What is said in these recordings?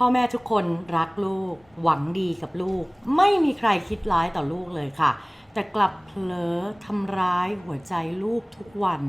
พ่อแม่ทุกคนรักลูก หวังดีกับลูก ไม่มีใครคิดร้ายต่อลูกเลยค่ะ แต่กลับเผลอทำร้ายหัวใจลูกทุกวัน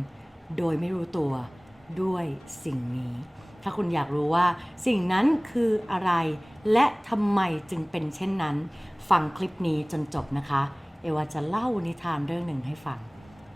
โดยไม่รู้ตัวด้วยสิ่งนี้ ถ้าคุณอยากรู้ว่าสิ่งนั้นคืออะไร และทำไมจึงเป็นเช่นนั้น ฟังคลิปนี้จนจบนะคะ เอวาจะเล่านิทานเรื่องหนึ่งให้ฟัง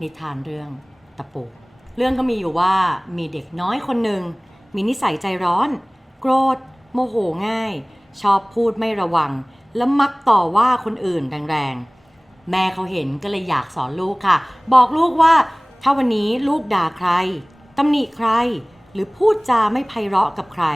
นิทานเรื่องตะปูเรื่องก็มีอยู่ว่ามีเด็กน้อยคนหนึ่งมีนิสัยใจร้อน โกรธ โมโหง่าย ชอบพูดไม่ระวัง และมักต่อว่าคนอื่นแรงๆ แม่เขาเห็นก็เลยอยากสอนลูกค่ะ บอกลูกว่าถ้าวันนี้ลูกด่าใครตำหนิใคร หรือพูดจาไม่ไพเราะกับใคร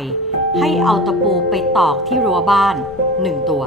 ให้เอาตะปูไปตอกที่รั้วบ้านหนึ่งตัว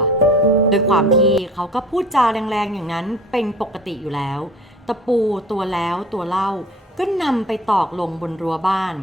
โดยความที่เขาก็พูดจาแรงๆอย่างนั้นเป็นปกติอยู่แล้ว ตะปูตัวแล้วตัวเล่าก็นำไปตอกลงบนรั้วบ้าน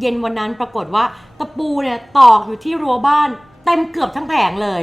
เย็นวันนั้นปรากฏว่าตะปูเนี่ยตอกอยู่ที่รั้วบ้าน เต็มเกือบทั้งแผงเลย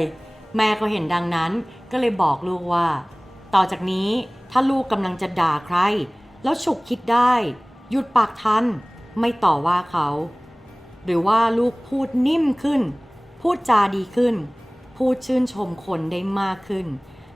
แม่เขาเห็นดังนั้นก็เลยบอกลูกว่า ต่อจากนี้ถ้าลูกกำลังจะด่าใคร แล้วฉุกคิดได้ หยุดปากทัน ไม่ต่อว่าเขา หรือว่าลูกพูดนิ่มขึ้น พูดจาดีขึ้น พูดชื่นชมคนได้มากขึ้น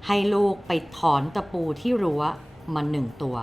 ให้ลูกไปถอนตะปูที่รั้วมาหนึ่งตัว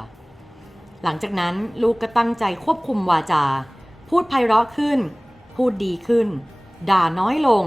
หลังจากนั้นลูกก็ตั้งใจควบคุมวาจา พูดไพเราะขึ้น พูดดีขึ้น ด่าน้อยลง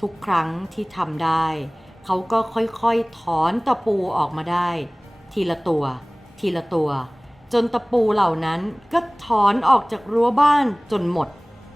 ทุกครั้งที่ทำได้ เขาก็ค่อยๆถอนตะปูออกมาได้ ทีละตัว ทีละตัว จนตะปูเหล่านั้นก็ถอนออกจากรั้วบ้านจนหมด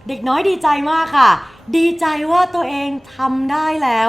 เด็กน้อยดีใจมากค่ะ ดีใจว่าตัวเองทำได้แล้ว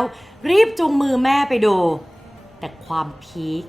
รีบจูงมือแม่ไปดู แต่ความพีค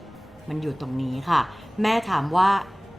มันอยู่ตรงนี้ค่ะ แม่ถามว่า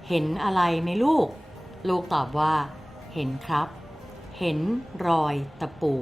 เห็นอะไรไหมลูก ลูกตอบว่า เห็นครับ เห็นรอยตะปู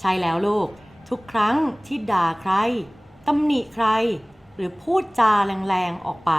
ใช่แล้วลูก ทุกครั้งที่ด่าใครตำหนิใคร หรือพูดจาแรงๆออกไป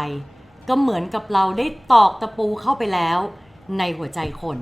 ก็เหมือนกับเราได้ตอกตะปูเข้าไปแล้ว ในหัวใจคน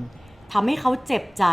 ทำให้เขาเจ็บใจ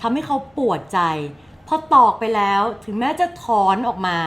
ทำให้เขาปวดใจพอตอกไปแล้วถึงแม้จะถอนออกมา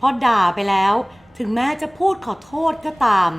พอด่าไปแล้ว ถึงแม้จะพูดขอโทษก็ตาม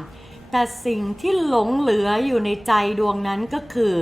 แต่สิ่งที่หลงเหลืออยู่ในใจดวงนั้นก็คือ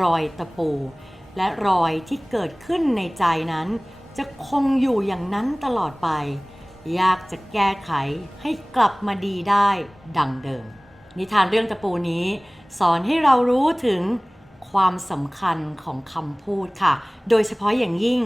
รอยตะปู และรอยที่เกิดขึ้นในใจนั้น จะคงอยู่อย่างนั้นตลอดไป ยากจะแก้ไขให้กลับมาดีได้ดังเดิม นิทานเรื่องตะปูนี้ สอนให้เรารู้ถึงความสำคัญของคำพูดค่ะ โดยเฉพาะอย่างยิ่ง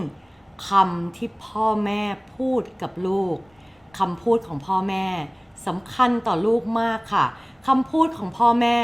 คำที่พ่อแม่พูดกับลูกคำพูดของพ่อแม่สำคัญต่อลูกมากค่ะคำพูดของพ่อแม่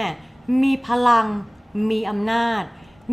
มีพลัง มีอำนาจ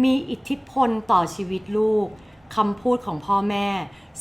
มีอิทธิพลต่อชีวิตลูกคำพูดของพ่อแม่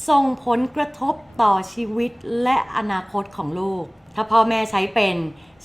ส่งผลกระทบต่อชีวิตและอนาคตของลูก ถ้าพ่อแม่ใช้เป็น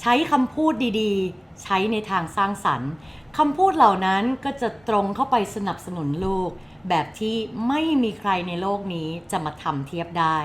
ใช้คำพูดดีๆ ใช้ในทางสร้างสรรค์คำพูดเหล่านั้นก็จะตรงเข้าไปสนับสนุนลูก แบบที่ไม่มีใครในโลกนี้จะมาทำเทียบได้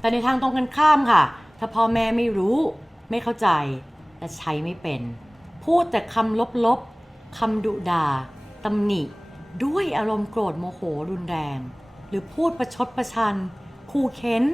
แต่ในทางตรงกันข้ามค่ะ ถ้าพ่อแม่ไม่รู้ ไม่เข้าใจ และใช้ไม่เป็น พูดแต่คำลบๆ คำดุด่าตำหนิ ด้วยอารมณ์โกรธโมโหรุนแรง หรือพูดประชดประชันขู่เค้น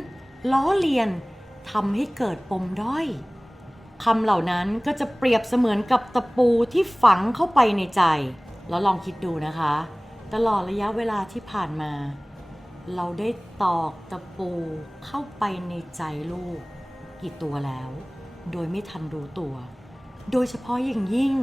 ล้อเลียนทำให้เกิดปมด้อยคำเหล่านั้นก็จะเปรียบเสมือนกับตะปูที่ฝังเข้าไปในใจ แล้วลองคิดดูนะคะ ตลอดระยะเวลาที่ผ่านมา เราได้ตอกตะปูเข้าไปในใจลูก กี่ตัวแล้ว โดยไม่ทันรู้ตัว โดยเฉพาะอย่างยิ่ง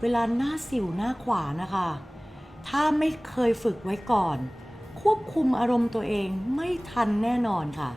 เวลาหน้าสิวหน้าขวานะคะ ถ้าไม่เคยฝึกไว้ก่อน ควบคุมอารมณ์ตัวเองไม่ทันแน่นอนค่ะ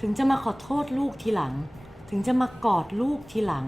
ถึงจะมาขอโทษลูกทีหลัง ถึงจะมากอดลูกทีหลัง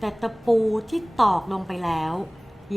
แต่ตะปูที่ตอกลงไปแล้ว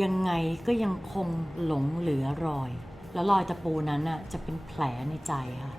ยังไงก็ยังคงหลงเหลือรอย แล้วรอยตะปูนั้นน่ะจะเป็นแผลในใจค่ะ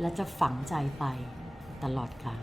และจะฝังใจไปตลอดค่ะ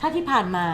ถ้าที่ผ่านมา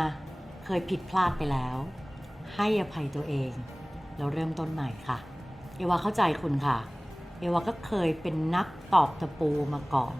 เคยผิดพลาดไปแล้ว ให้อภัยตัวเอง แล้วเริ่มต้นใหม่ค่ะ เอวาเข้าใจคุณค่ะ เอวาก็เคยเป็นนักตอกตะปูมาก่อน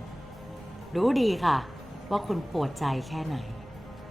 รู้ดีค่ะ ว่าคุณปวดใจแค่ไหน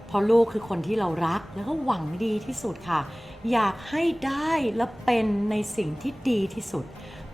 เพราะลูกคือคนที่เรารักแล้วก็หวังดีที่สุดค่ะ อยากให้ได้และเป็นในสิ่งที่ดีที่สุด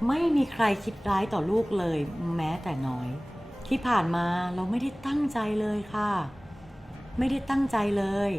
ไม่มีใครคิดร้ายต่อลูกเลยแม้แต่น้อย ที่ผ่านมาเราไม่ได้ตั้งใจเลยค่ะ ไม่ได้ตั้งใจเลย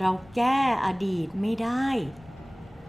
เราแก้อดีตไม่ได้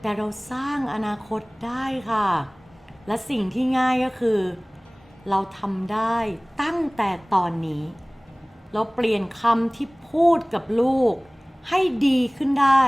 แต่เราสร้างอนาคตได้ค่ะ และสิ่งที่ง่ายก็คือ เราทำได้ตั้งแต่ตอนนี้ เราเปลี่ยนคำที่พูดกับลูก ให้ดีขึ้นได้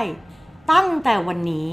ตั้งแต่วันนี้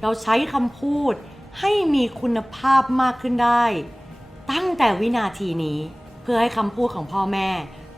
เราใช้คำพูดให้มีคุณภาพมากขึ้นได้ ตั้งแต่วินาทีนี้เพื่อให้คำพูดของพ่อแม่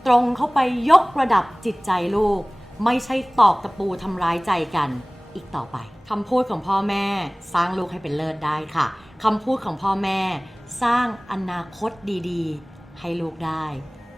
ตรงเข้าไปยกระดับจิตใจลูก ไม่ใช่ตอกตะปูทำร้ายใจกัน อีกต่อไปคำพูดของพ่อแม่สร้างลูกให้เป็นเลิศได้ค่ะคำพูดของพ่อแม่ สร้างอนาคตดีๆ ให้ลูกได้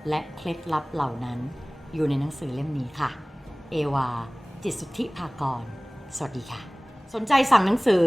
และเคล็ดลับเหล่านั้น อยู่ในหนังสือเล่มนี้ค่ะ เอวา จิตสุทธิภากร สวัสดีค่ะ สนใจสั่งหนังสือ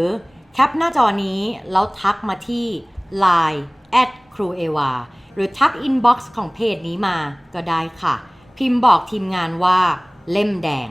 แคปหน้าจอนี้ แล้วทักมาที่ Line แอดครูเอวาหรือทักอินบ็อกซ์ของเพจนี้มาก็ได้ค่ะ พิมพ์บอกทีมงานว่าเล่มแดง